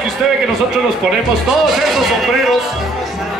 que usted ve que nosotros nos ponemos, todos esos sombreros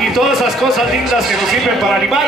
y todas esas cosas lindas que nos sirven para animar,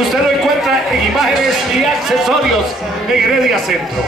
usted lo encuentra en imágenes y accesorios en Heredia Centro.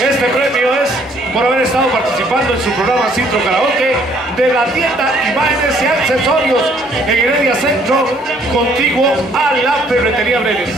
Este premio es por haber estado participando en su programa Cintro Karaoke de la tienda Imágenes y Accesorios en Heredia Centro, contiguo a la Ferretería Brenes.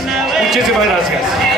Muchísimas gracias.